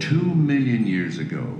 Two million years ago,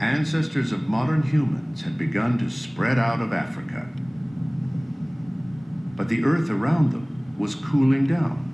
ancestors of modern humans had begun to spread out of Africa. But the earth around them was cooling down.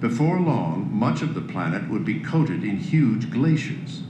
Before long, much of the planet would be coated in huge glaciers.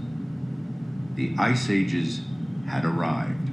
The ice ages had arrived.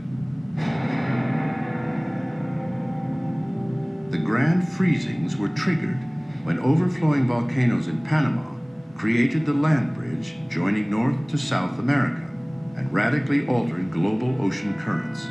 The grand freezings were triggered when overflowing volcanoes in Panama created the land bridge joining North to South America and radically altered global ocean currents.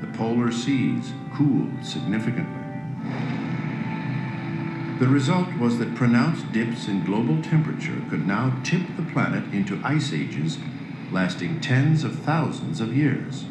The polar seas cooled significantly. The result was that pronounced dips in global temperature could now tip the planet into ice ages lasting tens of thousands of years.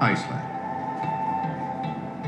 Iceland.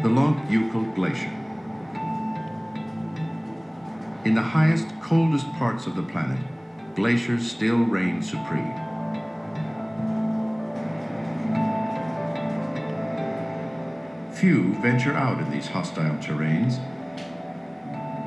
The Langjökull Glacier. In the highest, coldest parts of the planet, glaciers still reign supreme. Few venture out in these hostile terrains,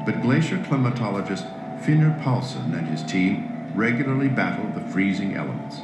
but glacier climatologist Finnur Pálsson and his team regularly battle the freezing elements.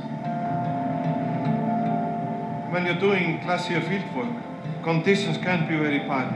When you're doing glacier fieldwork, conditions can be very bad.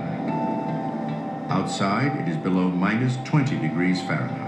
Outside, it is below minus 20 degrees Fahrenheit.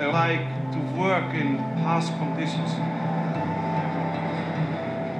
I like to work in harsh conditions.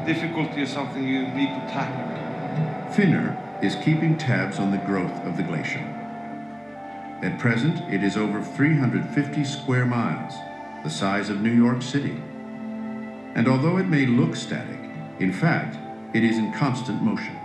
Difficulty is something you need to tackle. Finnur is keeping tabs on the growth of the glacier. At present, it is over 350 square miles, the size of New York City. And although it may look static, in fact, it is in constant motion.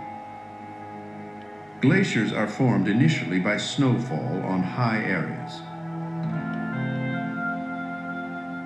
Glaciers are formed initially by snowfall on high areas.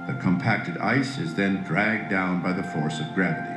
The compacted ice is then dragged down by the force of gravity.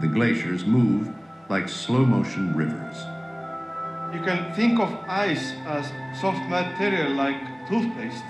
The glaciers move like slow motion rivers. You can think of ice as soft material like toothpaste.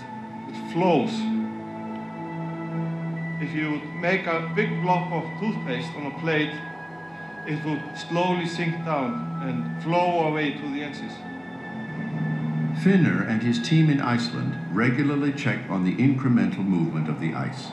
It flows. If you would make a big block of toothpaste on a plate, it would slowly sink down and flow away to the edges. Finnur and his team in Iceland regularly check on the incremental movement of the ice.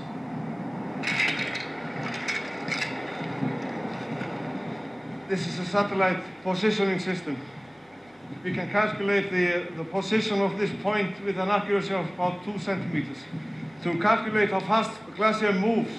This is a satellite positioning system. We can calculate the, the position of this point with an accuracy of about two centimeters to calculate how fast a glacier moves.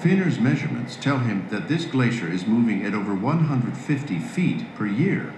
Finnur's measurements tell him that this glacier is moving at over 150 feet per year.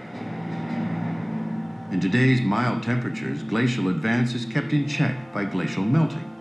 In today's mild temperatures, glacial advance is kept in check by glacial melting.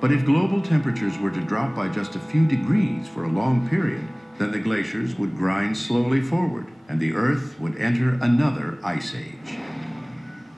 But if global temperatures were to drop by just a few degrees for a long period, then the glaciers would grind slowly forward and the Earth would enter another ice age.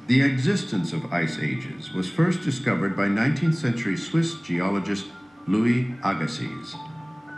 The existence of ice ages was first discovered by 19th century Swiss geologist Louis Agassiz.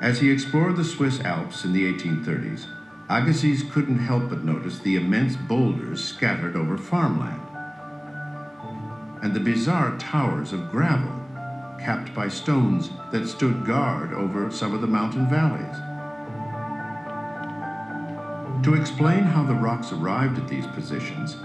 As he explored the Swiss Alps in the 1830s, Agassiz couldn't help but notice the immense boulders scattered over farmland and the bizarre towers of gravel capped by stones that stood guard over some of the mountain valleys. To explain how the rocks arrived at these positions,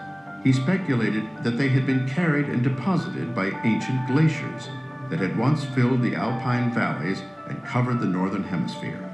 he speculated that they had been carried and deposited by ancient glaciers that had once filled the alpine valleys and covered the northern hemisphere.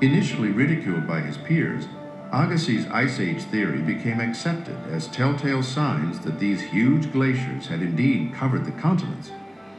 Initially ridiculed by his peers, Agassiz's Ice Age theory became accepted as telltale signs that these huge glaciers had indeed covered the continents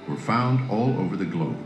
were found all over the globe.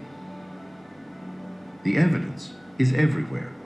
The evidence is everywhere.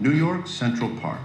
New York's Central Park.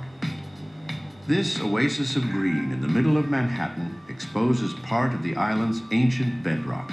This oasis of green in the middle of Manhattan exposes part of the island's ancient bedrock.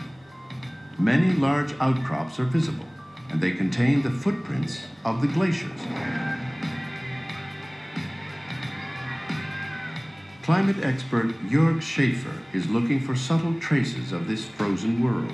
Many large outcrops are visible, and they contain the footprints of the glaciers. Climate expert Jörg Schaefer is looking for subtle traces of this frozen world.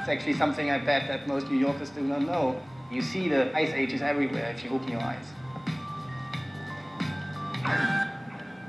It's actually something I bet that most New Yorkers do not know. You see the ice ages everywhere if you open your eyes.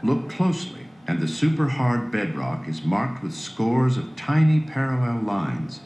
Look closely, and the super hard bedrock is marked with scores of tiny parallel lines,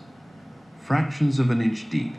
fractions of an inch deep.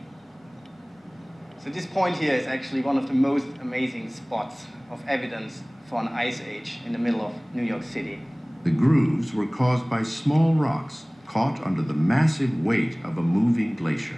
So this point here is actually one of the most amazing spots of evidence for an ice age in the middle of New York City. The grooves were caused by small rocks caught under the massive weight of a moving glacier.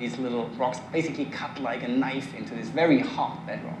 These little rocks basically cut like a knife into this very hard bedrock.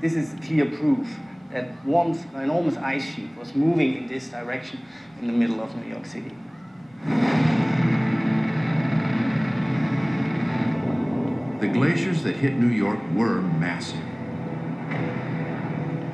This is clear proof that once an enormous ice sheet was moving in this direction in the middle of New York City. The glaciers that hit New York were massive.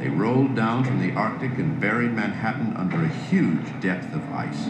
They rolled down from the Arctic and buried Manhattan under a huge depth of ice.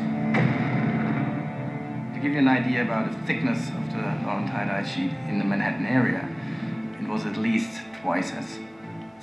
Give you an idea about the thickness of the Laurentide ice sheet in the Manhattan area, it was at least twice as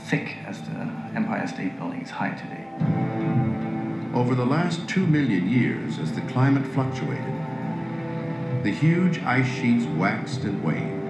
thick as the Empire State Building's height today. Over the last two million years, as the climate fluctuated, the huge ice sheets waxed and waned.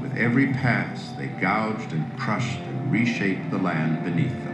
With every pass, they gouged and crushed and reshaped the land beneath them.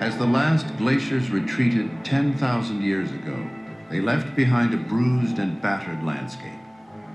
As the last glaciers retreated 10,000 years ago, they left behind a bruised and battered landscape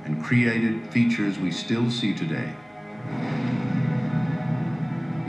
and created features we still see today.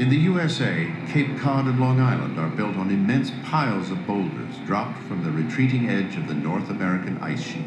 In the USA, Cape Cod and Long Island are built on immense piles of boulders dropped from the retreating edge of the North American ice sheet.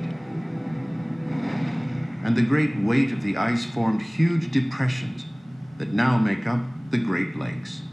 And the great weight of the ice formed huge depressions that now make up the Great Lakes.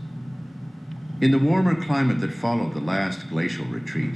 In the warmer climate that followed the last glacial retreat,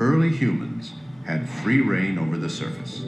early humans had free reign over the surface.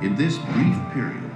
In this brief period,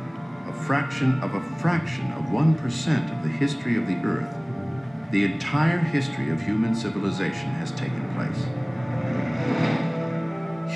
a fraction of a fraction of 1% of the history of the Earth, the entire history of human civilization has taken place.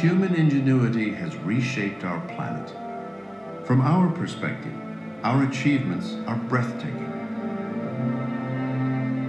Human ingenuity has reshaped our planet. From our perspective, our achievements are breathtaking.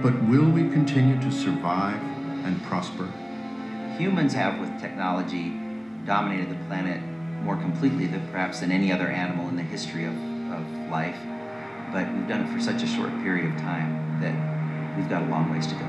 But will we continue to survive and prosper? Humans have, with technology, dominated the planet more completely than perhaps than any other animal in the history of, of life. But we've done it for such a short period of time that we've got a long ways to go.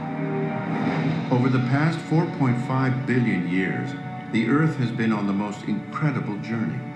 Over the past 4.5 billion years, the Earth has been on the most incredible journey.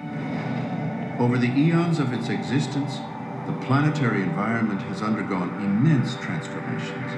Over the eons of its existence, the planetary environment has undergone immense transformations.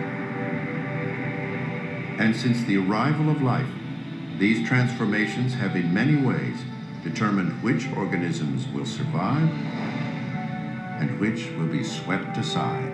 And since the arrival of life, these transformations have in many ways determined which organisms will survive and which will be swept aside.